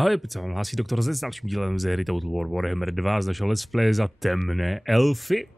Ahoj, se vám hlásí doktor ze s dalším dílem ze hry Total War Warhammer 2 z našeho let's play za temné elfy.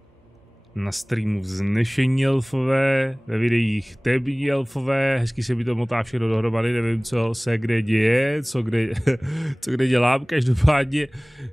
Na streamu vznešení elfové, ve videích temní elfové, hezky se mi to motá všechno dohromady, nevím, co se kde děje, co kde, co kde dělám, každopádně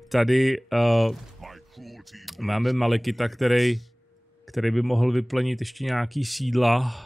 tady uh, máme Malekita, který, který by mohl vyplnit ještě nějaký sídla.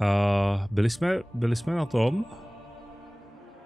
Uh, byli, jsme, byli jsme na tom?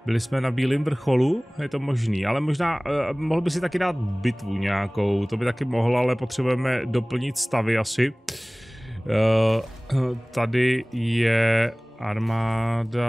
Byli jsme na Bílém vrcholu, je to možný, ale možná uh, mohl by si taky dát bitvu nějakou, to by taky mohlo, ale potřebujeme doplnit stavy asi. Uh, tady je armáda,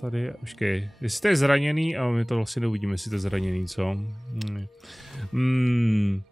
tady, počkej, jestli jste zraněný, a my to vlastně neuvidíme, jestli jste zraněný, co? Hmm. Hmm,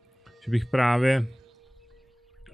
že bych právě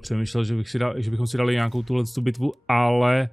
přemýšlel, že, bych si dal, že bychom si dali nějakou tuhle tu bitvu, ale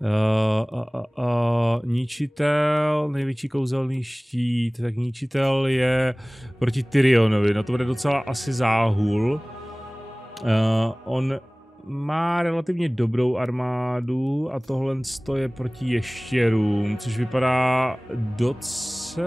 uh, uh, ničitel, největší kouzelný štít, tak ničitel je proti Tyrionovi, no to bude docela asi záhul. Uh, on má relativně dobrou armádu a tohle je proti ještěrům, což vypadá docela...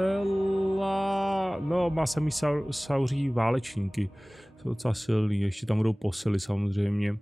No, má samý sa sauří válečníky, jsou docela silný, ještě tam budou posily samozřejmě. Uh,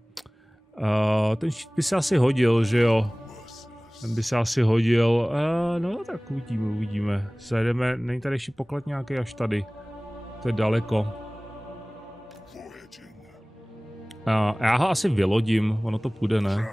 ten štít by se asi hodil, že jo? Ten by se asi hodil. Uh, no tak uvidíme, uvidíme. Zajdeme, není tady ještě poklad nějaký až tady. To je daleko. Uh, já ho asi vylodím, ono to půjde, ne?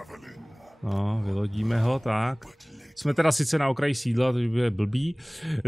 No, vylodíme ho, tak. Jsme teda sice na okraji sídla, to je blbý.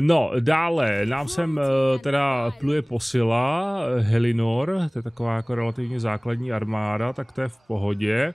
No, dále, nám sem uh, teda pluje posila, Helinor, to je taková jako relativně základní armáda, tak to je v pohodě.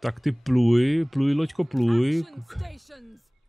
Tak ty pluj, pluj, loďko, pluj.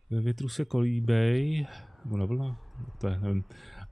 Ve větru se kolíbej. Nebo nebyla? To je, nevím.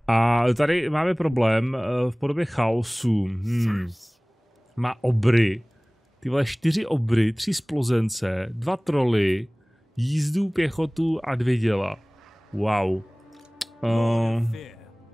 A tady máme problém eh, v podobě chaosu. Hmm. Má obry. Ty vole čtyři obry, tři splozence, dva troly, jízdu, pěchotu a dvě děla. Wow. Uh,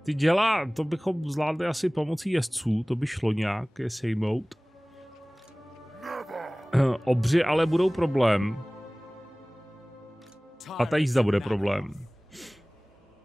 ty děla, to bychom zvládli asi pomocí jezdců, to by šlo nějak je sejmout. Obři ale budou problém. A ta jízda bude problém.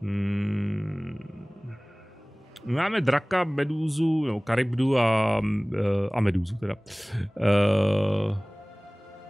Hmm. Máme draka, medúzu, no, karibdu a, eh, a medúzu teda. Uh,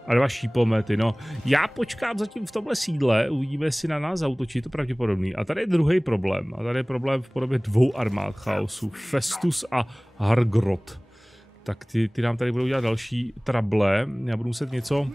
a dva šípomety, no. Já počkám zatím v tomhle sídle, uvidíme, jestli na nás zautočí, to pravděpodobný. A tady je druhý problém. A tady je problém v podobě dvou armád chaosu. Festus a Hargrot tak ty, ty nám tady budou dělat další trable. Já budu muset něco... Uh,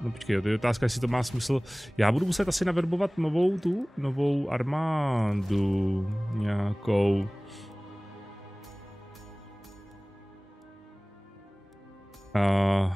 no počkej, to je otázka, jestli to má smysl. Já budu muset asi naverbovat novou tu, novou armádu nějakou. Uh,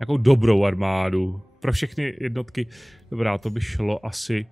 nějakou dobrou armádu. Pro všechny jednotky. Dobrá, to by šlo asi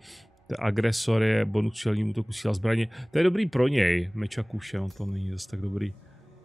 agresor je bonus čelním útoku síla zbraně. To je dobrý pro něj, meča kuše, on to není zase tak dobrý.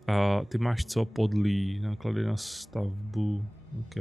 A ty máš co? Podlí, náklady na stavbu, OK.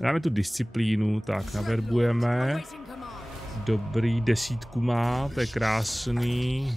Dáme tu disciplínu, tak naverbujeme. Dobrý, desítku má, to je krásný.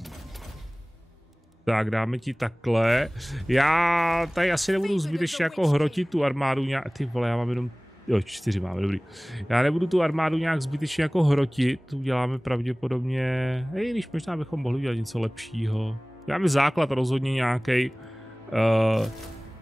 Tak, dáme ti takhle. Já tady asi nebudu zbytečně jako hrotit tu armádu nějak... Ty vole, já mám jenom Jo, čtyři máme, dobrý. Já nebudu tu armádu nějak zbytečně jako hrotit, uděláme pravděpodobně, hej, když možná bychom mohli udělat něco lepšího. Máme základ rozhodně nějaký uh,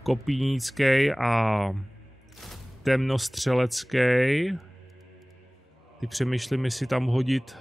kopínický a temnostřelecký. Ty přemýšlím, jestli tam hodit,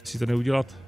jestli to neudělat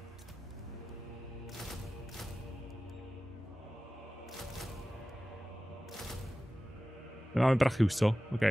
Máme prachy už, co? OK.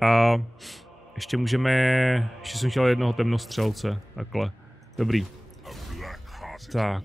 A ještě můžeme... Ještě jsem chtěl jednoho temnostřelce. Takhle. Dobrý. Tak.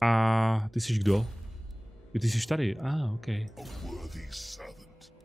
A ty jsi kdo? Ty jsi tady. A, ah, OK.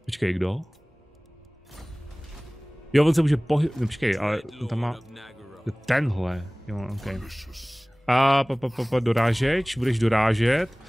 Počkej, kdo? Jo, on se může pohyb... No, počkej, ale on tam má... Tenhle. Jo, OK. A pa, pa, pa, pa, dorážeč, budeš dorážet.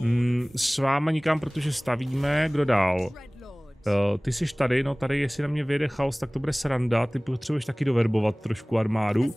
Mm, s váma nikam, protože stavíme. Kdo dál? Uh, ty jsi tady, no tady jestli na mě vyjede chaos, tak to bude sranda, ty potřebuješ taky doverbovat trošku armádu.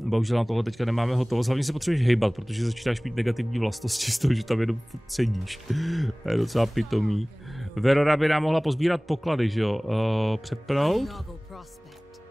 Bohužel na tohle teďka nemáme hotovost, hlavně se potřebuješ hejbat, protože začínáš mít negativní vlastnosti z toho, že tam jenom sedíš. to je docela pitomý. Verora by nám mohla pozbírat poklady, že jo? Uh, přepnout.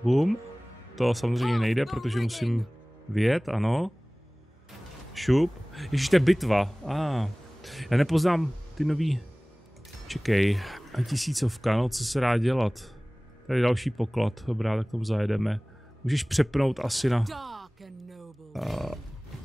Boom. To samozřejmě nejde, protože musím vyjet, ano. Šup. Ježíš, to je bitva. A, ah. já nepoznám ty nový... Čekej. A tisícovka, no co se dá dělat? Tady další poklad, dobrá, tak tomu zajedeme. Můžeš přepnout asi na... A,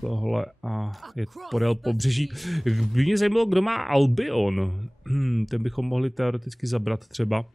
tohle a je podél pobřeží. By mě zajímalo, kdo má Albion. Hmm, ten bychom mohli teoreticky zabrat třeba. Uh,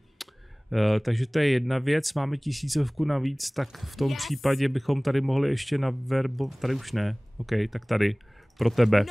takže to je jedna věc, máme tisícovku navíc, tak v tom yes. případě bychom tady mohli ještě na verbo... Tady už ne. OK, tak tady. Pro tebe.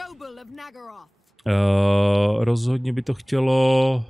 Uh, rozhodně by to chtělo...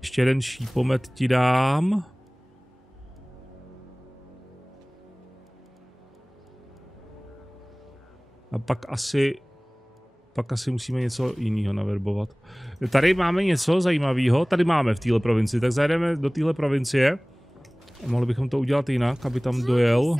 Ještě jeden šípomet ti dám. A pak asi, pak asi musíme něco jiného naverbovat. Tady máme něco zajímavého, tady máme v téhle provinci, tak zajdeme do téhle provincie. Mohli bychom to udělat jinak, aby tam dojel.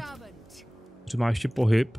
Protože má ještě pohyb.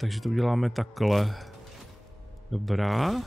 Takže to uděláme takhle. Dobrá.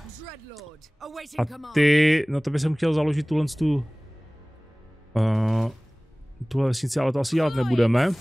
A ty, no to by jsem chtěl založit tuhle tu... Uh, tuhle vesnici, ale to asi dělat nebudeme.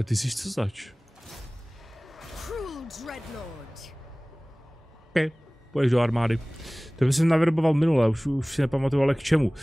A ty jsi co zač? OK, půjdeš do armády. To by jsem naverboval minule, už, už si nepamatuju, ale k čemu. Uh,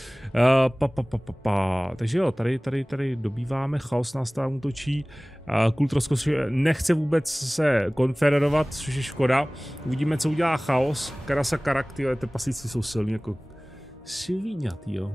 pa, pa, pa, pa, pa. Takže jo, tady, tady, tady dobýváme, chaos nás tam útočí. Uh, kult nechce vůbec se konfederovat, což je škoda. Uvidíme, co udělá chaos. Karasa Karak, ty trpaslíci jsou silní jako svíňatý, jo.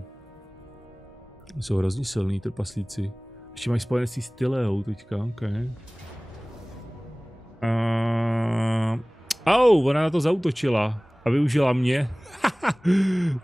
Jsou hrozně silní trpaslíci. Ještě mají spojenectví s Tyleou teďka, ok. Uh, oh, ona na to zautočila využila mě.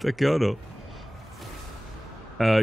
tak jo, no. Uh,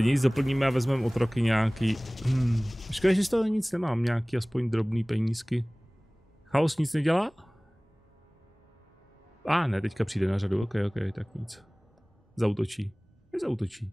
nic doplníme a vezmeme otroky nějaký. Hmm. Škoda, že z toho nic nemám, nějaký aspoň drobný penízky. Chaos nic nedělá? A ah, ne, teďka přijde na řadu, ok, ok, tak nic. Zautočí. Nezautočí.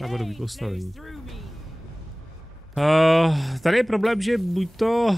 Návodový postavení. Uh, tady je problém, že buď to...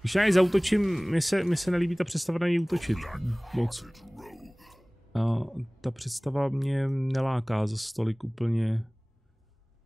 Když já ji zautočím, mi se, mi se nelíbí ta představa na ní útočit moc. Uh, ta představa mě neláká za stolik úplně.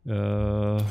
Uh,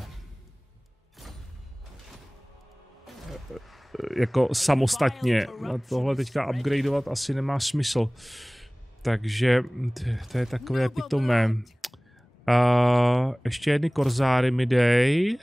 jako samostatně. A tohle teďka upgradeovat asi nemá smysl. Takže to je takové pitomé. Uh, ještě jedny korzáry mi dej.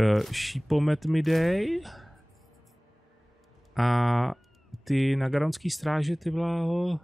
Uh, šípomet mi dej. A ty nagaronský stráže, ty vláho.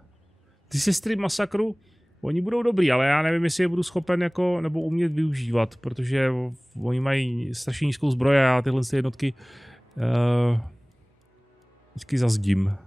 Ty sestry masakru, oni budou dobrý, ale já nevím, jestli je budu schopen jako, nebo umět využívat, protože oni mají strašně nízkou zbroje a tyhle jednotky uh, vždycky zazdím.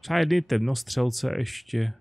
Třeba jedny temnostřelce ještě.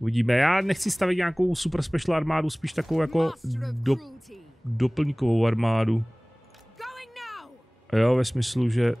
Uvidíme. Já nechci stavit nějakou super special armádu, spíš takovou jako do, doplňkovou armádu. Jo, ve smyslu, že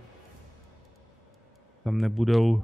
tam nebudou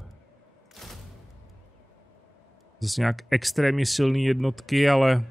zase nějak extrémně silné jednotky, ale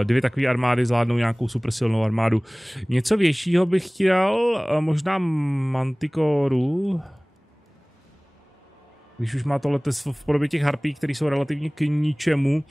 eh, dvě takové armády zvládnou nějakou super silnou armádu. Něco většího bych chtěl, eh, možná Mantikoru. Když už má to letes v podobě těch harpí, které jsou relativně k ničemu,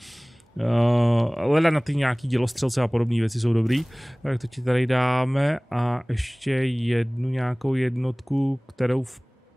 Uh, leda na ty nějaký dělostřelce a podobné věci jsou dobrý. Tak to ti tady dáme a ještě jednu nějakou jednotku, kterou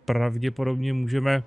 pravděpodobně můžeme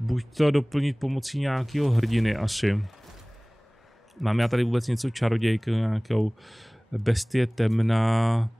buď to doplnit pomocí nějakého hrdiny asi. Mám já tady vůbec něco čarodějky, nějakou bestie temná,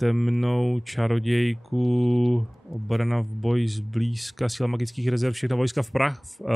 temnou čarodějku, obrana v boji zblízka, síla magických rezerv, všechna vojska v prach. V, uh,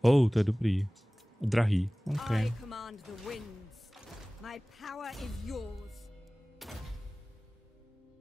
oh, to je dobrý. Drahý. OK.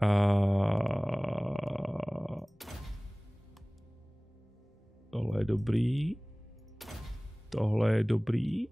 Uh, tohle je dobrý. Tohle je dobrý.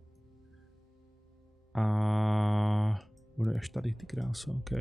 A bude až tady ty krásy, OK.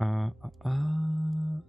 A, a, a,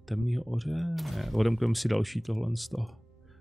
temnýho oře, odemkujeme si další tohle z toho.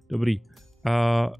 Dobrý. A,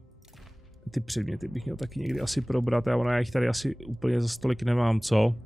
ty předměty bych měl taky někdy asi probrat, a ona já jich tady asi úplně za stolik nemám, co?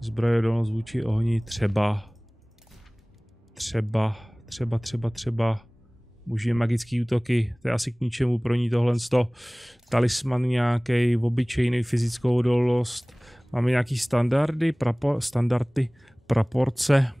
Zbroje dolnost vůči ohni, třeba. Třeba, třeba, třeba, třeba. Může magický útoky, to je asi k ničemu pro ní tohle. Sto. Talisman nějaký, obyčejný fyzickou odolnost. Máme nějaký standardy, prapo, standardy, proporce.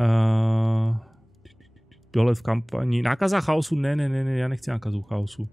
Uh, dole v kampani. Nákaza chaosu? Ne, ne, ne, ne, já nechci nákazu chaosu. Uh,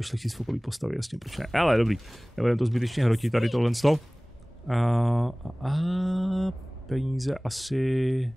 šlechtic v okolí postavy, jasně, proč ne. Ale dobrý, nebudeme to zbytečně hrotit tady tohle. Uh, a, a peníze asi...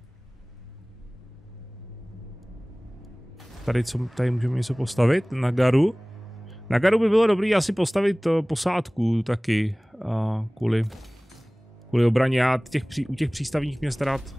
Tady, co, tady můžeme něco postavit, na garu. Na garu by bylo dobrý asi postavit uh, posádku taky, uh, kvůli, kvůli obraně. Já těch, u těch přístavních měst rád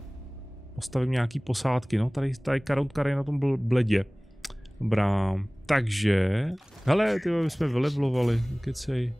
postavím nějaký posádky. No, tady, tady Karont je na tom byl bledě. Dobrá, takže... Hele, ty jsme vylevlovali, kecej.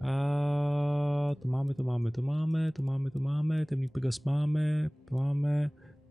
A to máme, to máme, to máme, to máme, to máme, temný Pegas máme, to máme,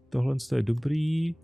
tohle je dobrý,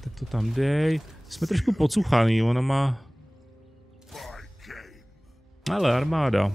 tak to tam dej. Jsme trošku pocuchaný, ona má... Ale armáda.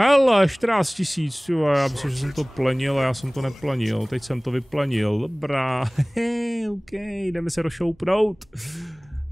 Hele, 14 tisíc, jo, já myslím, že jsem to plenil a já jsem to neplenil. Teď jsem to vyplenil, dobrá. Hej, OK, jdeme se rozšoupnout.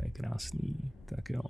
Je krásný, tak jo.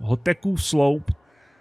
Hotekův sloup,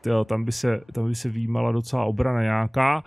jo, tam by se, tam by se výjímala docela obrana nějaká.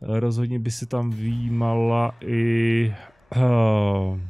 Rozhodně by se tam výjímala i... Uh,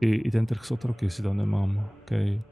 i, i ten trh s otroky si tam nemám, okay.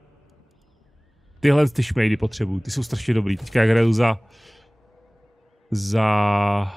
Tyhle ty šmejdy potřebuju, ty jsou strašně dobrý. Teďka jak hraju za... Za...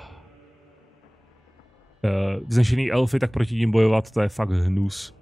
Uh, vznešený elfy, tak proti ním bojovat, to je fakt hnus.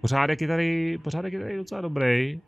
Pořádek je tady, pořádek je tady docela dobrý.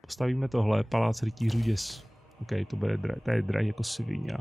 Postavíme tohle, palác rytířů děs. OK, to bude drahý, to je jako svině.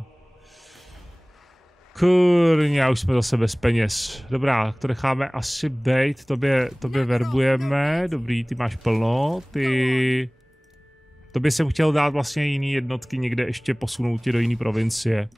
Kurně, už jsme zase bez peněz. Dobrá, to necháme asi bejt, tobě, tobě verbujeme, dobrý, ty máš plno, ty... Tobě jsem chtěl dát vlastně jiný jednotky někde ještě posunout tě do jiné provincie.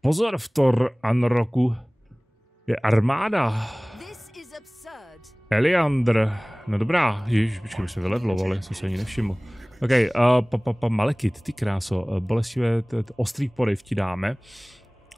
Pozor, v Thor Anroku je armáda. Eliandr. No dobrá, ježiš, počkej, my jsme vylevlovali, jsem se ani nevšiml. OK, uh, pa, pa, pa, Malekit, ty kráso, uh, bolestivé, ostrý poryv ti dáme.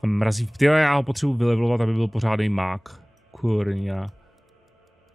Mrazí, ty já ho potřebuji vylevlovat, aby byl pořádný mák. Kurňa.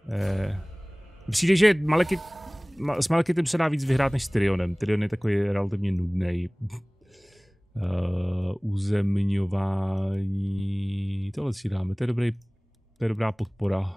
Eh. Přijde, že Malekit, s Malekitem se dá víc vyhrát než s Tyrionem. Tyrion je takový relativně nudný. Uh, uzemňování. Tohle si dáme, to je, dobrý, to je dobrá podpora.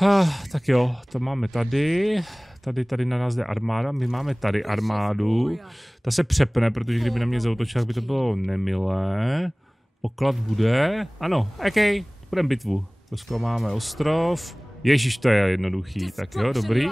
Ah, tak jo, to máme tady. Tady, tady na nás jde armáda, my máme tady armádu. Ta se přepne, protože kdyby na mě zautočila, by to bylo nemilé. Poklad bude. Ano, OK, budeme bitvu. To máme ostrov. Ježíš, to je jednoduchý. Tak jo, dobrý.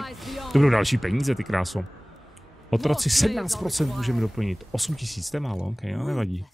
To budou další peníze, ty kráso. Otroci 17% můžeme doplnit. 8000, to je málo, ok, no nevadí.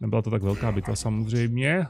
Nebyla to tak velká bitva samozřejmě.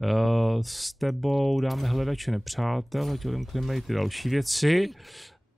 Uh, s tebou dáme hledače nepřátel, ať odemkneme i ty další věci.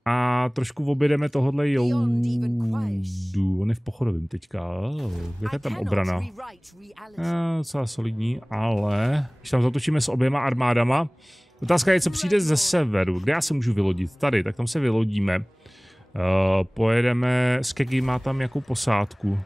A trošku objedeme tohodle joudu. On je v pochodovém teďka. Jaká tam obrana? Eh, docela solidní, ale když tam zatočíme s oběma armádama, otázka je, co přijde ze severu. Kde já se můžu vylodit? Tady, tak tam se vylodíme. Uh, pojedeme, Skegi má tam jakou posádku.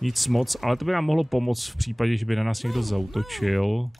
Nic moc, ale to by nám mohlo pomoct v případě, že by na nás někdo zautočil.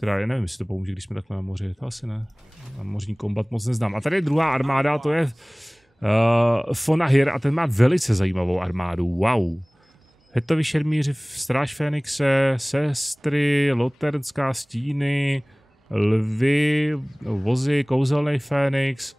Teda já nevím, jestli to pomůže, když jsme takhle na moři, to asi ne. Na mořní kombat moc neznám. A tady je druhá armáda, to je uh, Fonahir a ten má velice zajímavou armádu, wow. Hetovi šermíři, Stráž Fénixe, Sestry, Loternská stíny, Lvy, vozy, kouzelný Fénix.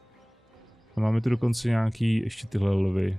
A máme tu dokonce nějaký, ještě tyhle lvy.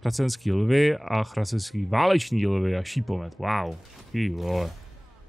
Kracenský lvy a chracenský váleční lvy a šípomet, wow. Ty vole.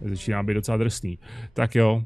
Začíná být docela drsný. Tak jo.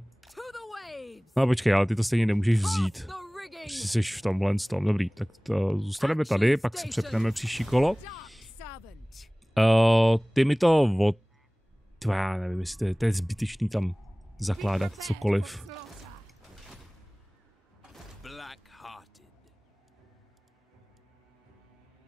No počkej, ale ty to stejně nemůžeš vzít. Když jsi v tomhle tom. Dobrý, tak to, zůstaneme tady, pak se přepneme příští kolo. Uh, ty mi to od... Já nevím, jestli to je, to je zbytečný tam zakládat cokoliv.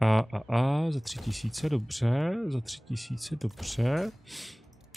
A, a, a, za tři tisíce, dobře, za tři tisíce, dobře.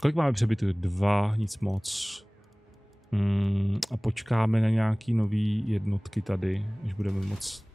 Kolik máme přebytů? Dva, nic moc. Hmm, a počkáme na nějaký nový jednotky tady, než budeme moc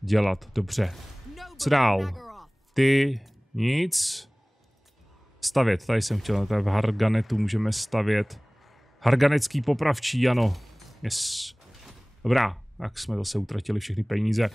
dělat. Dobře. Co dál? Ty, nic. Stavět, tady jsem chtěl, tady v Harganetu můžeme stavět. Harganecký popravčí, ano. Yes. Dobrá, tak jsme zase utratili všechny peníze.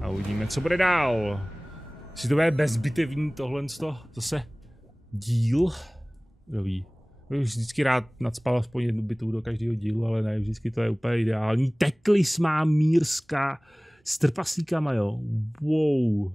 A uvidíme, co bude dál. Si to bude bezbitevní tohle zase díl. Kdo ví. Bych vždycky rád nadspal aspoň jednu bitu do každého dílu, ale ne, vždycky to je úplně ideální. Teklis má Mírska s trpaslíkama, jo. Wow. Uh,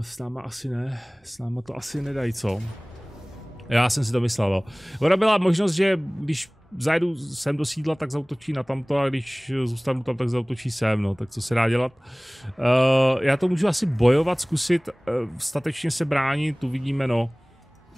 s náma asi ne, s náma to asi nedají, co? Já jsem si to myslel, no. Ona byla možnost, že když zajdu sem do sídla, tak zautočí na tamto a když zůstanu tam, tak zautočí sem, no, tak co se dá dělat. Uh, já to můžu asi bojovat, zkusit uh, statečně se bránit, tu vidíme, no.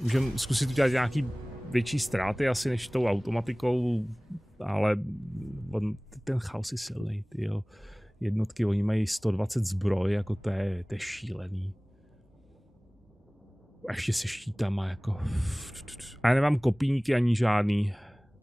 Můžeme zkusit udělat nějaký větší ztráty asi než tou automatikou, ale on, ten chaos je silný, ty jo. Jednotky, oni mají 120 zbroj, jako to je, to je šílený. A ještě se štítama, jako. A já nemám kopíníky ani žádný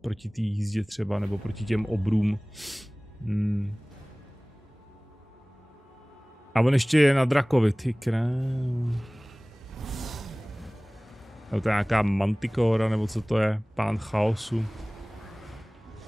proti té jízdě třeba, nebo proti těm obrům. Hmm. A on ještě je na drakovi, ty krám. Nebo to je nějaká mantikora, nebo co to je, pán chaosu.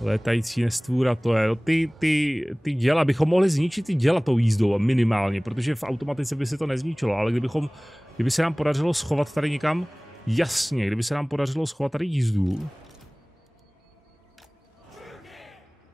Létající nestvůra to je. No ty, ty, ty děla, bychom mohli zničit ty děla tou jízdou minimálně, protože v automatice by se to nezničilo, ale kdybychom, kdyby se nám podařilo schovat tady někam, jasně, kdyby se nám podařilo schovat tady jízdu,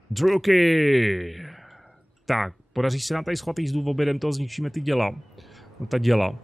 Druky! Tak, podaří se nám tady schovat jízdu, v obědem toho zničíme ty děla. No ta děla.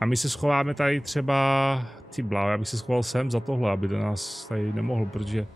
A my se schováme tady třeba... Ty blá, já bych se schoval sem za tohle, aby do nás tady nemohl, protože...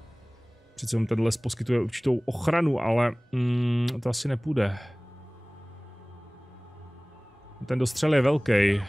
Přece on ten les poskytuje určitou ochranu, ale mm, to asi nepůjde. Ten dostřel je velký.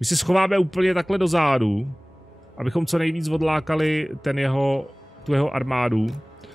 My se schováme úplně takhle do zádu, abychom co nejvíc odlákali ten jeho, tu jeho armádu.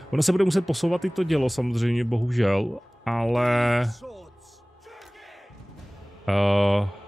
Ono se bude muset posouvat i to dělo samozřejmě, bohužel, ale... Uh,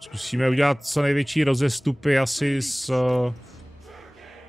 Zkusíme udělat co největší rozestupy asi s... Uh,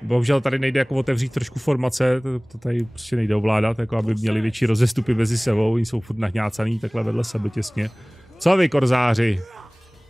Bohužel tady nejde jako otevřít trošku formace, to, to tady prostě nejde ovládat, jako aby měli větší rozestupy mezi sebou, oni jsou furt nahňácaný takhle vedle sebe těsně. Co vy, korzáři?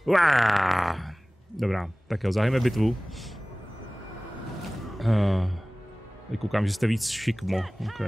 Uá! Dobrá, tak jo, zahajeme bitvu. Uh, koukám, že jste víc šikmo, ok.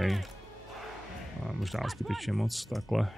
A možná zbytečně moc, takhle.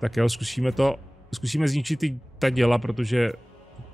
Tak jo, zkusíme to, zkusíme zničit ty, ta děla, protože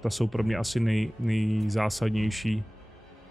ta jsou pro mě asi nej, nejzásadnější.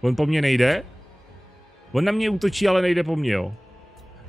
On po mně nejde? On na mě útočí, ale nejde po mně, jo.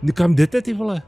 No kam jdete, ty vole?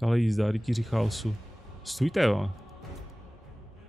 Ale jízda, rytíři chaosu. Stůjte, jo.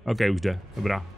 OK, už jde, dobrá.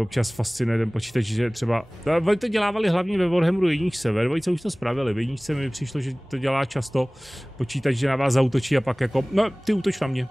Občas fascinuje ten počítač, že třeba... Oni to dělávali hlavně ve Warhammeru jedních sever, dvojice už to spravili, v jedničce mi přišlo, že to dělá často počítač, že na vás zautočí a pak jako, no ty útoč na mě.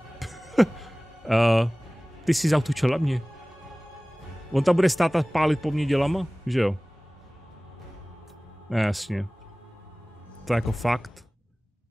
uh, ty si zautočil na mě. On tam bude stát a pálit po mně dělama, že jo? Ne, jasně. To je jako fakt.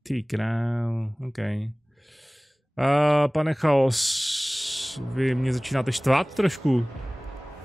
Ty král, OK. Uh, pane Chaos, vy mě začínáte štvát trošku.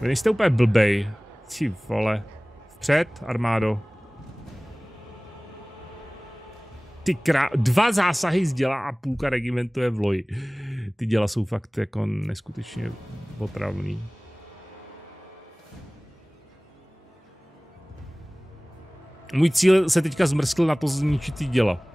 Vy nejste úplně blbej. Ty vole. Vpřed, armádo. Ty krá... Dva zásahy z děla a půlka regimentu je v loji. Ty děla jsou fakt jako neskutečně otravný. Můj cíl se teďka zmrskl na to zničit ty děla.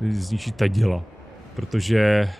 Zničit ta děla. Protože...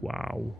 Wow.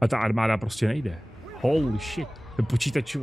A ta armáda prostě nejde. Holy shit. Ten počítač...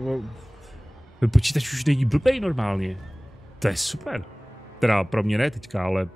Ten počítač už není blbej normálně. To je super. Teda pro mě ne teďka, ale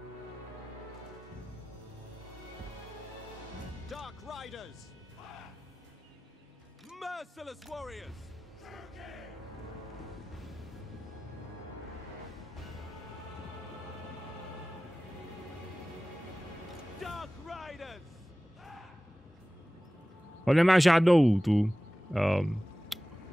On nemá žádnou tu um,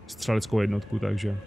střeleckou jednotku, takže...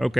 OK.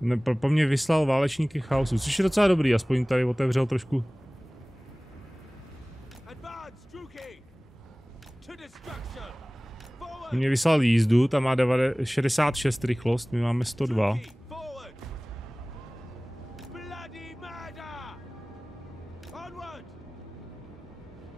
Ne, po, po mně vyslal válečníky chaosu, což je docela dobrý, aspoň tady otevřel trošku. Mě vyslal jízdu, tam má 66 rychlost, my máme 102.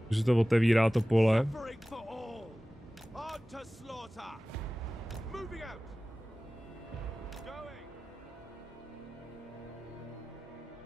Takže to otevírá to pole.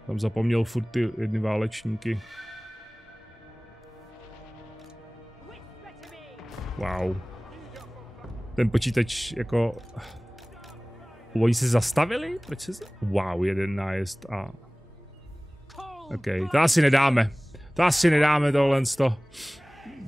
Tam zapomněl furt ty jedny válečníky. Wow. Ten počítač jako... Oni se zastavili? Proč se... Wow, jeden nájezd a... OK, to asi nedáme. To asi nedáme tohle to.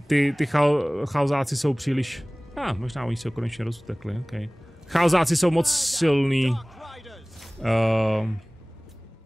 Ty, ty chal, chalzáci jsou příliš... A, ah, možná oni se konečně rozutekli, OK. Chalzáci jsou moc silný. Uh,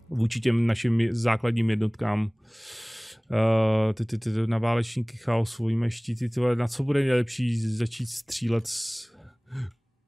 vůči těm našim základním jednotkám. Uh, ty, ty, ty, na válečníky chaosu, víme štíty, tyhle, na co bude nejlepší začít střílet s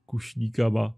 kušníkama.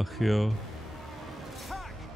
Ach jo.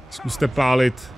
Zkuste pálit.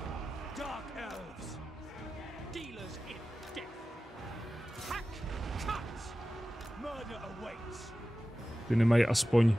Ty nemají aspoň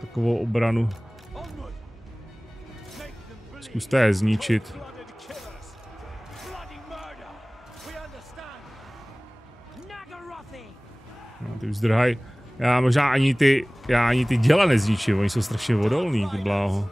takovou obranu. Zkuste je zničit. No, ty vzdrhaj. Já možná ani ty, já ani ty děla nezničím, oni jsou strašně odolný, ty bláho.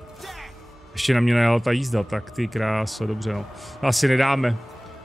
Ještě na mě najala ta jízda, tak ty kráso, dobře no. Asi nedáme.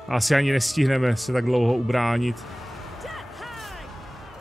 Asi ani nestihneme se tak dlouho ubránit.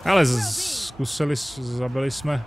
Ale zkusili, zabili jsme.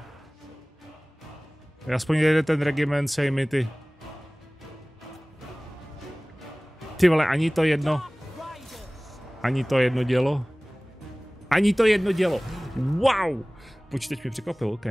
Aspoň jede ten regiment, sej mi ty. Ty vole, ani to jedno. Ani to jedno dělo. Ani to jedno dělo. Wow! Počítač mě překvapil, ok.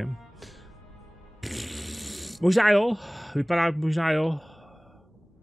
Možná jo, vypadá možná jo.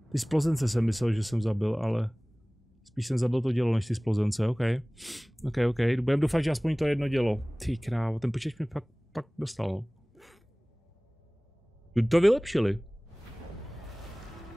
Ty splozence jsem myslel, že jsem zabil, ale spíš jsem zabil to dělo, než ty splozence, ok. Ok, ok, budeme doufat, že aspoň to jedno dělo. Ty krávo, ten počítač mě pak, pak dostal. To vylepšili.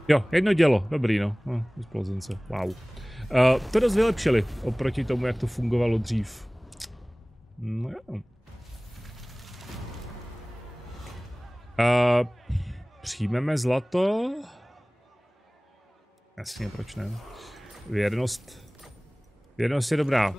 Jo, jedno dělo, dobrý no, no splozence, wow. Uh, to dost vylepšili oproti tomu, jak to fungovalo dřív. No. Uh, přijmeme zlato. Jasně, proč ne? Věrnost. Věrnost je dobrá.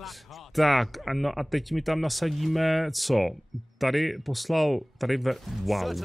Tak, ano a teď mi tam nasadíme, co? Tady poslal, tady ve, wow.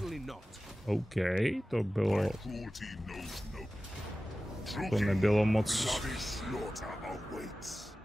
OK, to bylo, to nebylo moc.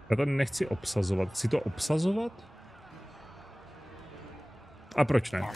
Já to nechci obsazovat, chci to obsazovat? A proč ne? Uh,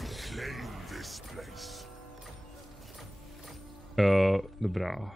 dobrá.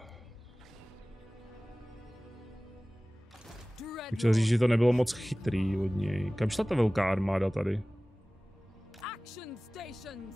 Chtěl říct, že to nebylo moc chytrý od něj. Kam šla ta velká armáda tady?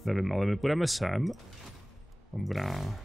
Nevím, ale my půjdeme sem. Dobrá.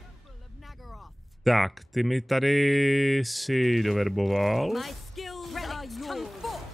Tak, ty mi tady si doverboval.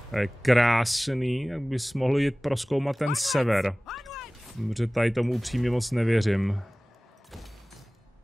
To je krásný, jak bys mohl jít proskoumat ten sever. Dobře, tady tomu upřímně moc nevěřím.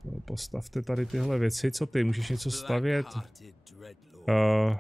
No, postavte tady tyhle věci. Co ty? Můžeš něco stavět? Uh,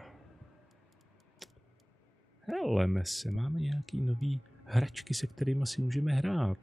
hele, mese, máme nějaký nový hračky, se kterými si můžeme hrát.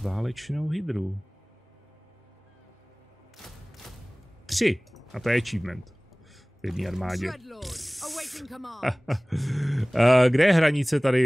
Válečnou hydru. Tři. A to je achievement. V jedné armádě. Kde je hranice tady?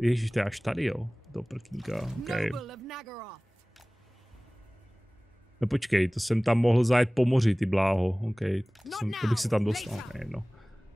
Ježíš, to je až tady, jo. Do prkníka. Okay. No počkej, to jsem tam mohl zajet po moři, ty bláho. OK, to, jsem, to bych si tam dostal. Ne, no.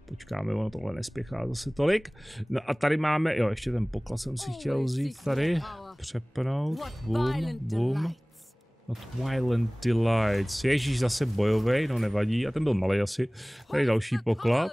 Počkáme, ono tohle nespěchá zase tolik. No a tady máme, jo, ještě ten poklad jsem si chtěl vzít tady. Přepnout, boom, boom. Not Wildland Delights. Ježíš, zase bojovej, no nevadí. A ten byl malý asi. Tady další poklad.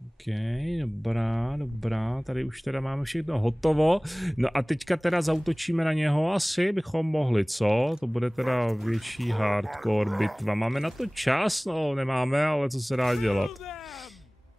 OK, dobrá, dobrá, tady už teda máme všechno hotovo. No a teďka teda zautočíme na něho asi, bychom mohli, co? To bude teda větší hardcore bitva. Máme na to čas? No, nemáme, ale co se dá dělat?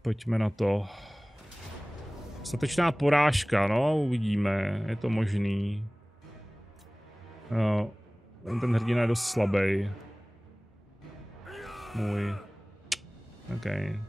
Pojďme na to. Statečná porážka, no, uvidíme, je to možný. No, ten hrdina je dost slabý. Můj. Okay.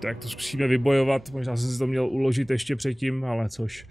Tak to zkusíme vybojovat, možná jsem si to měl uložit ještě předtím, ale což.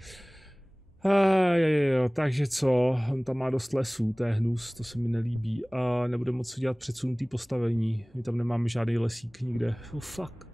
A, jo, takže co, on tam má dost lesů, to je hnus, to se mi nelíbí a nebude moc dělat předsunutý postavení, my tam nemáme žádný lesík nikde, oh fuck.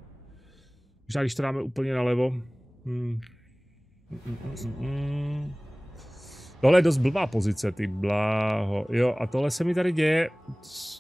Možná když to dáme úplně nalevo. Hmm. Mm, mm, mm. Tohle je dost blbá pozice, ty bláho. Jo, a tohle se mi tady děje,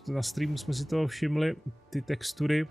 na streamu jsme si to všimli, ty textury.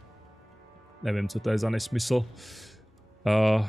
Nevím, co to je za nesmysl. Uh,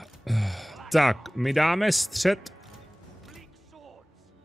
tak, my dáme střed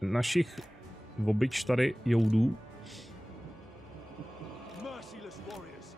našich obyč tady joudů.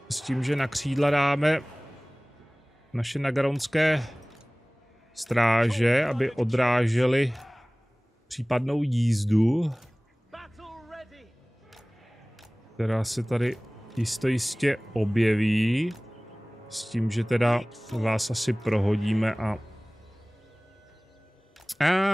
S tím, že na křídla dáme naše nagaronské stráže, aby odráželi případnou jízdu, která se tady jisto jistě objeví. S tím, že teda vás asi prohodíme a...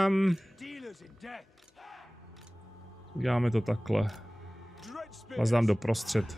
Um, děláme to takhle. Vás dám doprostřed.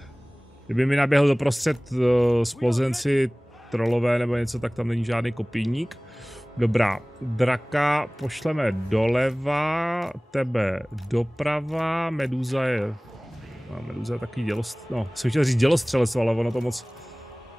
Kdyby mi naběhl doprostřed uh, splozenci trolové nebo něco, tak tam není žádný kopíník. Dobrá, draka pošleme doleva, tebe doprava, meduza je... No, meduza je takový dělost... No, jsem chtěl říct dělostřelec, ale ono to moc...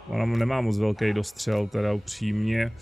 Ona nemá moc velký dostřel, teda upřímně.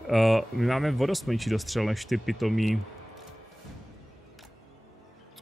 Uh, my máme vodost menší dostřel než ty pitomí...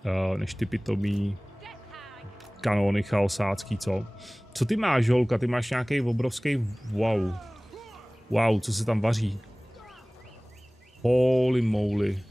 Uh, než ty pitomí kanóny chaosácký, co? Co ty máš, holka? Ty máš nějaký obrovský... Wow. Wow, co se tam vaří? Holy moly.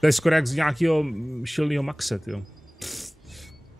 To je skoro jak z nějakého šilného maxe, jo.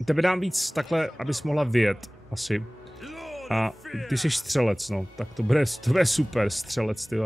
Tebe dám víc takhle, abys mohla vyjet, asi. A ty jsi střelec, no, tak to bude, to bude super střelec, ty.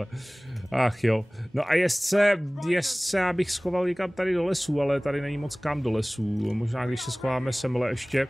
Ach jo. No a jezdce, jezdce abych schoval někam tady do lesu, ale tady není moc kam do lesu. Možná když se schováme semhle ještě,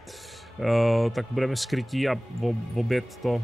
uh, tak budeme skrytí a v oběd to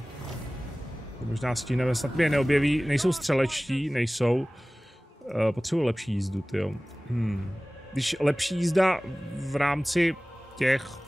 možná stihneme, snad mě neobjeví, nejsou střelečtí, nejsou. Uh, potřebuji lepší jízdu, jo. Hmm. Když lepší jízda v rámci těch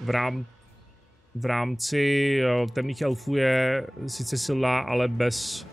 v, rám, v rámci uh, temných elfů je sice silná, ale bez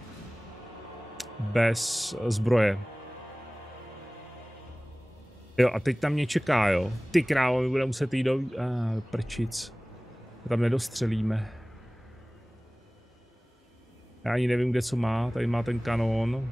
bez zbroje. Jo, a teď tam mě čeká, jo. Ty krávo, my budeme muset jít do... Ah, prčic. Tam nedostřelíme. Já ani nevím, kde co má. Tady má ten kanón.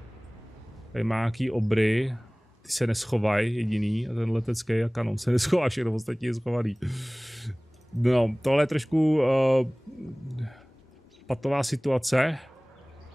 Tady má nějaký obry. Ty se neschovají jediný. A ten letecký a kanon se neschová, všechno ostatní je schovaný. No, tohle je trošku uh, patová situace.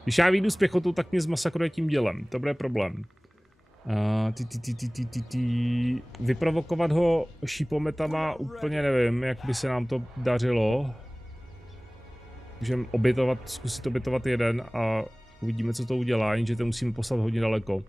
Když já vyjdu z pěchotu, tak mě zmasakruje tím dělem. To bude problém. Uh, ty, ty, ty, ty, ty, ty, ty. Vyprovokovat ho šípometama úplně nevím, jak by se nám to dařilo. Můžeme obětovat, zkusit obětovat jeden a uvidíme, co to udělá, jenže to musíme poslat hodně daleko.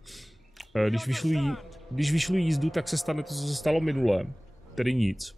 Eh, když vyšlu, jí, když vyšlu jízdu, tak se stane to, co se stalo minule, tedy nic.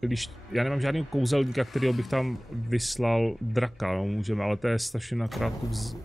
Když, já nemám žádného kouzelníka, kterého bych tam vyslal draka, no můžeme, ale to je strašně na krátkou vz,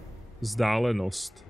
vzdálenost.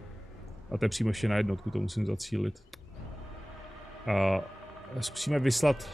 A to je přímo ještě na jednotku, to musím zacílit. A zkusíme vyslat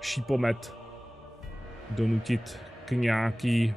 šípomet, donutit k nějaký...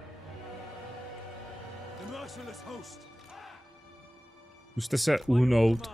Zkuste se uhnout,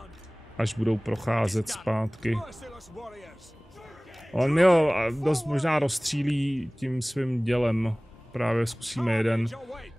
až budou procházet zpátky. On mi ho dost možná rozstřílí tím svým dělem. Právě zkusíme jeden.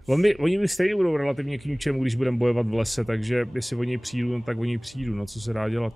On mi, oni mi stejně budou relativně k ničemu, když budeme bojovat v lese, takže jestli o něj přijdu, no, tak o něj přijdu, no co se dá dělat.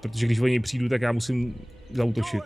Protože když o něj přijdu, tak já musím zautočit.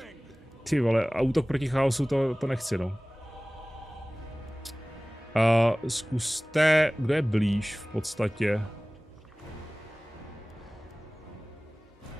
Ty vole, a útok proti chaosu to, to nechci, no. Uh, zkuste, kdo je blíž v podstatě.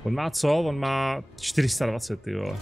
On má co? On má 420, ty vole.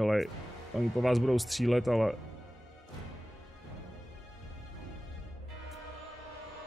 Ale oni po vás budou střílet, ale...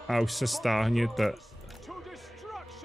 A už se stáhněte.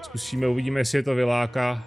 Zkusíme, uvidíme, jestli je to vyláka.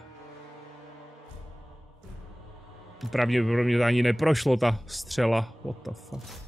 Pravděpodobně to ani neprošlo, ta střela. What the fuck.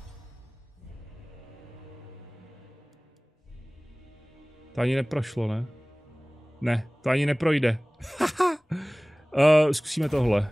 To ani neprošlo, ne? Ne, to ani neprojde. uh, zkusíme tohle.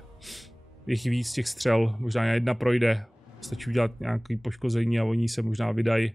Je víc těch střel, možná jedna projde. Stačí udělat nějaký poškození a oni se možná vydají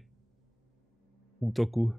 útoku.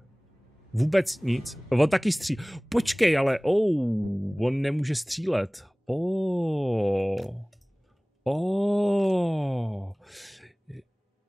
Vůbec nic. On taky stří. Počkej, ale oh, on nemůže střílet. Oh. Oh.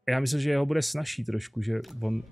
Já myslím, že jeho bude snažší trošku, že on...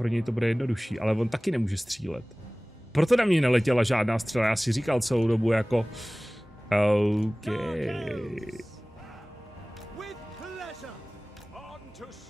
Pro něj to bude jednodušší, ale on taky nemůže střílet. Proto na mě neletěla žádná střela, já si říkal celou dobu jako... OK.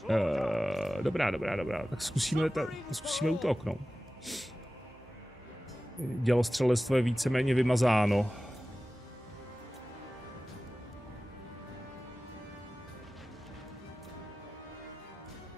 Uh, dobrá, dobrá, dobrá. Tak zkusíme, ta, zkusíme útok, no. Dělostřelectvo je víceméně vymazáno.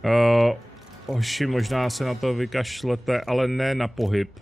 Uh, oši, možná se na to vykašlete, ale ne na pohyb.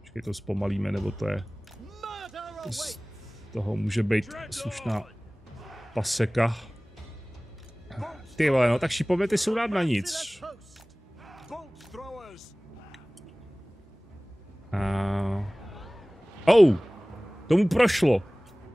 Počkej, to zpomalíme, nebo to je... Z toho může být slušná paseka. Ty vole, no tak šipomety jsou rád na nic. Uh... Oh! Tomu prošlo!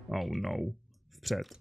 Oh no. Vpřed.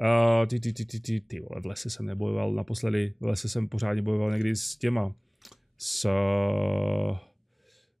Uh, ty, ty, ty, ty, ty, ty vole, v lese jsem nebojoval naposledy, v lese jsem pořádně bojoval někdy s těma, s,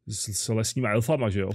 s, s lesníma elfama, že jo.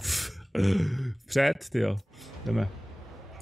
Vpřed, ty jo. Jdeme.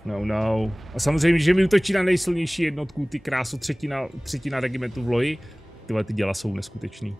No, no. A samozřejmě, že mi útočí na nejsilnější jednotku, ty krásu třetina, třetina regimentu v loji. Tyhle ty děla jsou neskutečný.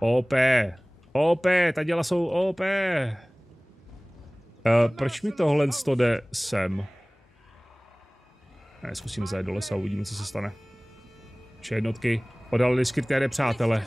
OP. OP, ta děla jsou OP. Uh, proč mi tohle jde sem? Ne, zkusím zajet do lesa, uvidíme, co se stane. Vše jednotky odhalili skryté přátele.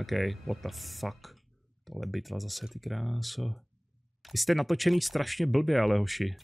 OK, what the fuck. Tohle bitva zase, ty kráso. Vy jste natočený strašně blbě, ale hoši.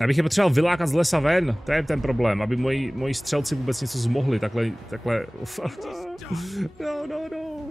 Já bych je potřeboval vylákat z lesa ven, to je ten problém, aby moji, moji střelci vůbec něco zmohli, takhle, takhle, no, no, no.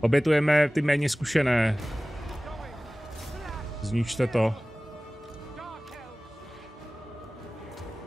Obětujeme ty méně zkušené. Zničte to.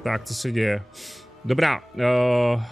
Tak, co se děje? Dobrá, uh,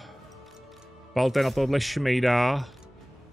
palte na tohle šmejda.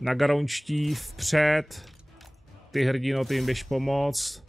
Na garončtí vpřed. Ty hrdino, ty jim běž pomoct.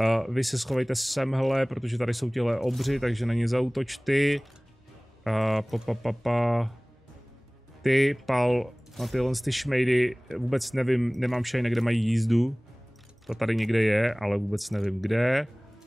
Uh, vy se schovejte semhle, protože tady jsou těhle obři, takže na ně zautoč ty. Uh, pa, pa, pa, pa. Ty, pal na tyhle ty šmejdy. Vůbec nevím, nemám šajne, kde mají jízdu. To tady někde je, ale vůbec nevím kde.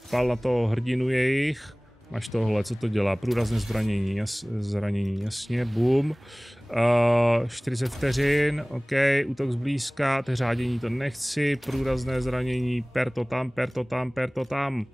Pal na to hrdinu jejich. Máš tohle, co to dělá? Průrazné zranění, jas, zranění, jasně, boom. Uh, 40 vteřin, OK, útok zblízka, ty řádění to nechci, průrazné zranění, per to tam, per to tam, per to tam. Uh,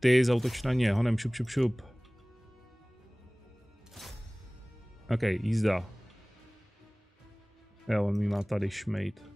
ty zautoč na ně, honem, šup, šup, šup. OK, jízda. Jo, on mi má tady šmejt.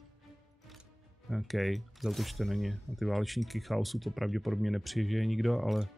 OK, zautočte na ně. Na ty válečníky chaosu to pravděpodobně nepřižije nikdo, ale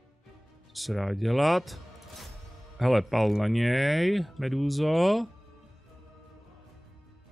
co se dá dělat? Hele, pal na něj, medúzo.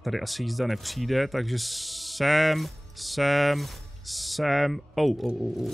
Tady asi jízda nepřijde, takže sem, sem, sem. Oh, oh, oh,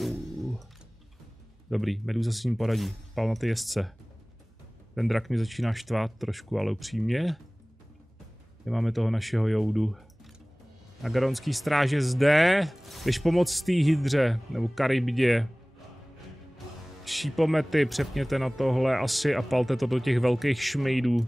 oh. Dobrý, medúza s ním poradí. Pal na ty jezdce. Ten drak mi začíná štvát trošku, ale upřímně. Kde máme toho našeho joudu? Agaronský stráže zde. Když pomoct té hydře, nebo karibdě. Šípomety, přepněte na tohle asi a palte to do těch velkých šmejdů.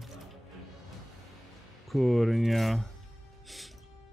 Kurňa.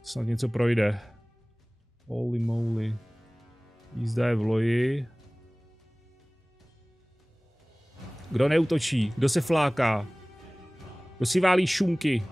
Snad něco projde. Holy moly. Jízda je v loji. Kdo neutočí? Kdo se fláká? Kdo si válí šunky?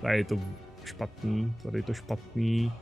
Tady je to špatný, tady je to špatný,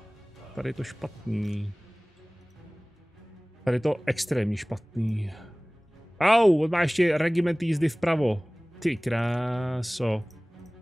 tady je to špatný. Tady je to extrémně špatný. Au, on má ještě regiment jízdy vpravo. Ty kráso.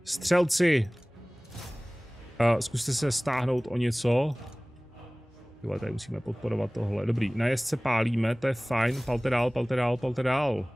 Střelci. Uh, zkuste se stáhnout o něco. Tyhle, tady musíme podporovat tohle. Dobrý, na jezdce pálíme, to je fajn. Palte dál, palte dál, palte dál.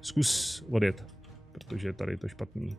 Zkus odjet, protože tady je to špatný.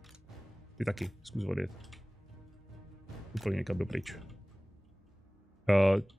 Ty taky, zkus odjet. Úplně někam dopryč. Uh,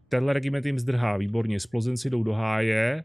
tenhle regiment jim zdrhá, výborně. Splozenci jdou do háje.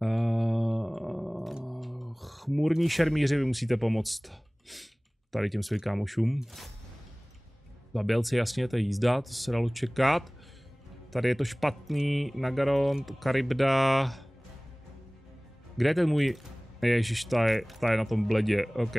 Uh, chmurní šermíři, vy musíte pomoct tady těm svým kámošům. Zabělci, jasně, to je jízda, to se dalo čekat. Tady je to špatný, Nagaron, Karibda. Kde je ten můj... Ježíš, ta je, ta je na tom bledě, OK.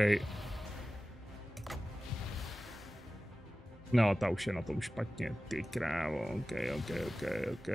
No, ta už je na tom špatně, ty krávo, ok, ok, ok, ok.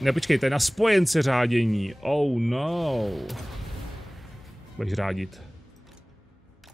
Ne, počkej, to je na spojence řádění, oh no. Budeš řádit.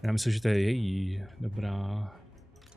Já myslím, že to je její, dobrá.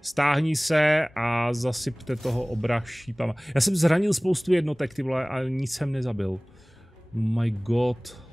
Stáhni se a zasypte toho obra šípama. Já jsem zranil spoustu jednotek, ty vole, ale nic jsem nezabil. Oh my god.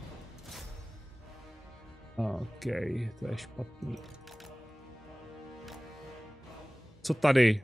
OK, to je špatný. Co tady?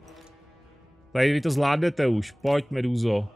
Tady vy to zvládnete už. Pojď, Meduzo.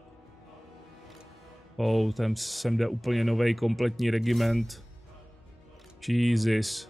Oh, tam sem jde úplně nový kompletní regiment. Jesus.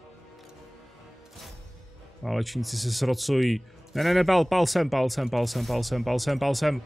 Válečníci se srocují. Ne, ne, ne, pal, pal sem, pal sem, pal sem, pal sem, pal sem, pal sem.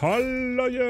Palaje!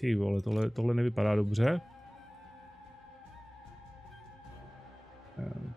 Ty vole, tohle, tohle nevypadá dobře.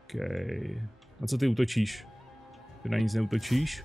OK. Na co ty útočíš? Ty na nic neutočíš.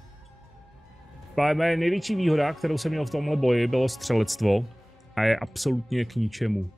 Moje největší výhoda, kterou jsem měl v tomhle boji, bylo střelectvo. A je absolutně k ničemu.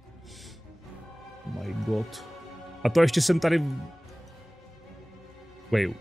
Oh my god. A to ještě jsem tady... Wait.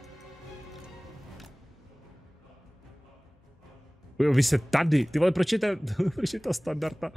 Vy jste tady. Ty vole, proč je ta, proč je ta standarda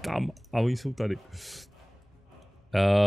tam? A oni jsou tady.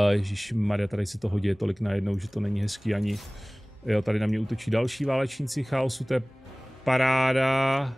Ježíš Maria, tady se toho děje tolik najednou, že to není hezký ani. Jo, tady na mě útočí další válečníci chaosu, to je paráda.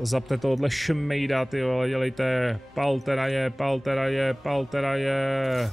Zapte tohle šmejda, ty vole, dělejte. Paltera je, paltera je, paltera je.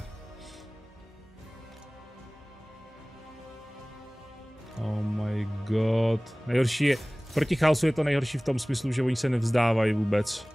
Oh my god. Nejhorší je, proti chaosu je to nejhorší v tom smyslu, že oni se nevzdávají vůbec.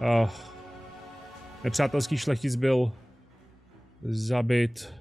Oh. Nepřátelský šlechtic byl zabit.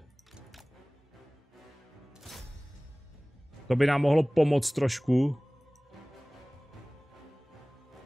To by nám mohlo pomoct trošku.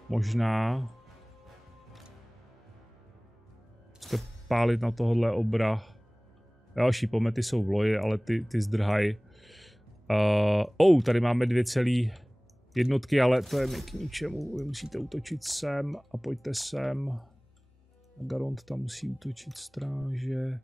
Možná. Jste pálit na tohle obra. Další pomety jsou v loji, ale ty, ty zdrhají. Uh, oh, tady máme dvě celé jednotky, ale to je mi k ničemu. Vy musíte útočit sem a pojďte sem. Garont tam musí útočit stráže.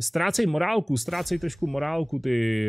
Ztrácej morálku, ztrácej trošku morálku, ty...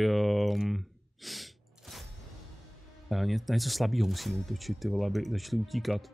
Um, ně, na něco slabého musíme útočit, ty vole, aby začali utíkat.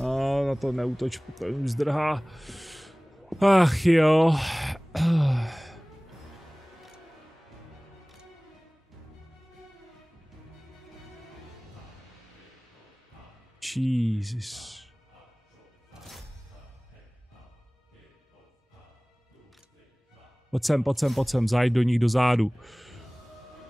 A na to neútoč, zdrhá. Ach jo. Jesus. Pojď sem, pojď sem, pojď sem, zajď do nich do zádu.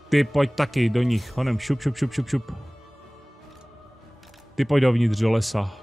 Ty pojď taky do nich, honem, šup, šup, šup, šup, šup. Ty pojď dovnitř do lesa.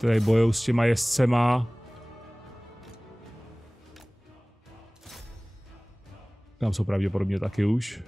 Tady bojou s těma jezdcema. Tam jsou pravděpodobně taky už.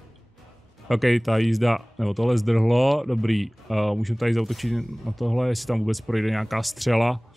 OK, ta jízda, nebo tohle zdrhlo, dobrý. Uh, můžeme tady zautočit na tohle, jestli tam vůbec projde nějaká střela.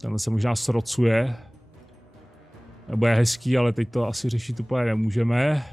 Tenhle se možná srocuje. Nebo je hezký, ale teď to asi řešit úplně nemůžeme.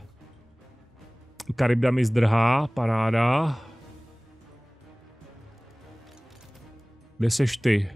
Karibda mi zdrhá, paráda. Kde seš ty?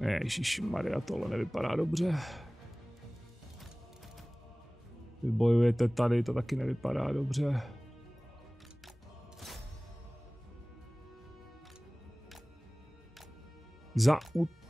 Ježíš Maria, tohle nevypadá dobře. Vy bojujete tady, to taky nevypadá dobře. Za...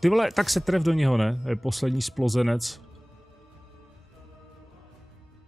Ty vole, tak se tref do něho, ne? Je poslední splozenec.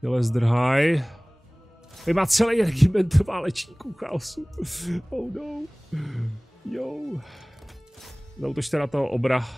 Těle zdrhaj. Tady má celý regiment válečníků chaosu. Oh no. Jo. Zautočte na toho obra.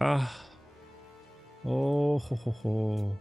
Ah. Oh, ho, ho, ho.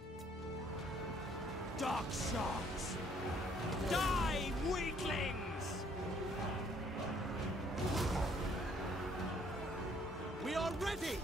Dark sharks! Die, weaklings! We are ready!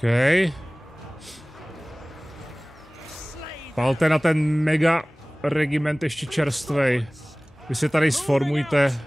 OK. Slay Palte na ten mega regiment ještě čerstvej. Vy se tady sformujte.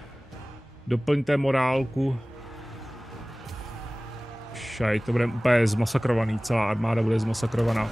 Doplňte morálku. Šaj, to bude úplně zmasakrovaný, celá armáda bude zmasakrovaná.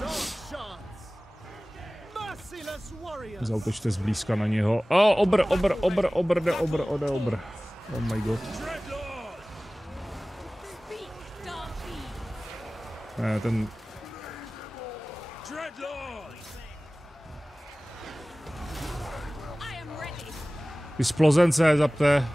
Zautočte zblízka na něho. O, oh, obr, obr, obr, obr, jde obr, ode obr. Oh my god. Dreadlord! Speak, dark beast. Ne, ten, am ready. ty zapte.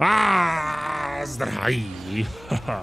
A zdrhají.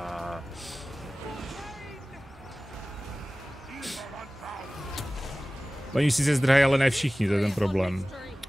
Oni si se zdrhají, ale ne všichni, to je ten problém.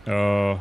Uh,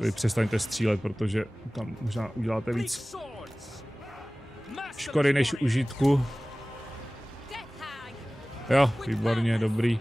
vy přestaňte střílet, protože tam možná uděláte víc! Škody než užitku. Jo, výborně, dobrý.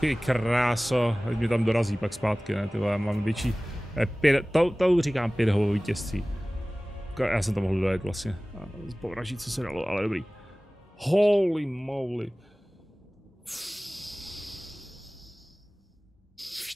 Ty kráso, ať mě tam dorazí pak zpátky, ne, ty já mám větší, eh, pět, to, to říkám pět hovou vítězství. Ko- Já jsem to mohl dojet vlastně, povražit, co se dalo, ale dobrý. Holy moly.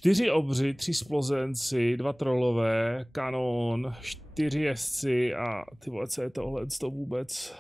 Čtyři obři, tři splozenci, dva trolové, kanon, čtyři jezdci a ty vole, co je tohle to vůbec?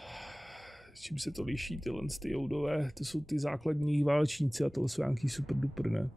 S čím se to liší, tyhle ty joudové? To jsou ty základní válečníci a tohle jsou nějaký super duper, ne?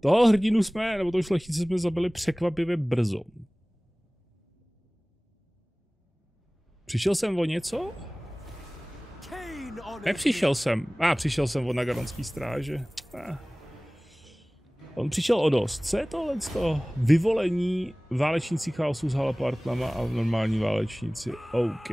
Toho hrdinu jsme, nebo toho šlechtice jsme zabili překvapivě brzo. Přišel jsem o něco? Nepřišel jsem. A, ah, přišel jsem od Nagaronský stráže. Ah. On přišel o dost. Co je tohle toho? Vyvolení válečníci chaosu s halapartlama a normální válečníci. OK.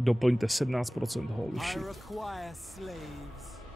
Doplňte 17% holy shit.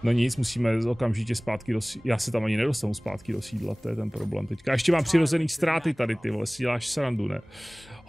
No nic, musíme okamžitě zpátky do sídla. Já se tam ani nedostanu zpátky do sídla, to je ten problém teďka. A ještě mám přirozený ztráty tady, ty vole, si děláš srandu, ne?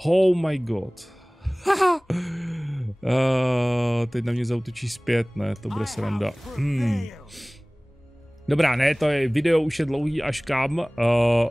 Oh my god. Uh, teď na mě zautočí zpět, ne, to bude sranda. Hmm. Dobrá, ne, to je video už je dlouhý až kam. Uh,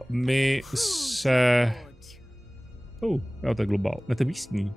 my se... Oh, jo, to je globál. Ne, to je místní.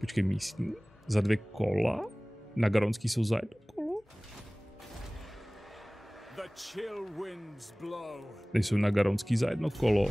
Počkej, místní? Za dvě kola? Nagaronský jsou za jedno kolo? Tady jsou Nagaronský za jedno kolo.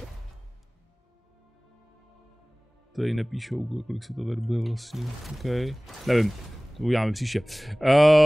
Tady nepíšou, kolik se to verbuje vlastně. OK. Nevím, uděláme příště. Uh,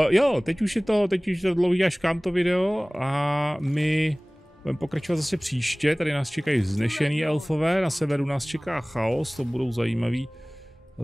jo, teď už je to, teď už to dlouhý až kam to video a my budeme pokračovat zase příště. Tady nás čekají vznešený elfové, na severu nás čeká chaos, to budou zajímavý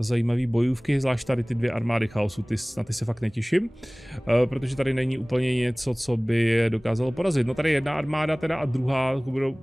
zajímavý bojůvky, zvlášť tady ty dvě armády chaosu, ty, na ty se fakt netěším, uh, protože tady není úplně něco, co by je dokázalo porazit. No tady jedna armáda teda a druhá budou,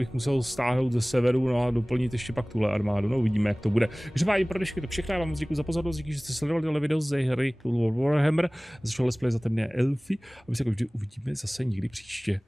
bych musel stáhnout ze severu no a doplnit ještě pak tuhle armádu, no uvidíme, jak to bude. Takže vám pro dnešky to všechno, já vám děkuji za pozornost, díky, že jste sledovali tohle video ze hry Total War Warhammer, začal let's play za temné elfy a my se jako vždy uvidíme zase někdy příště.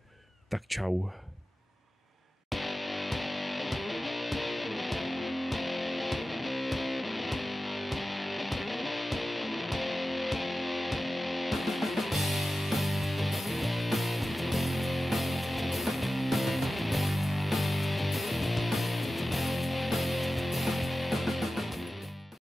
Tak čau.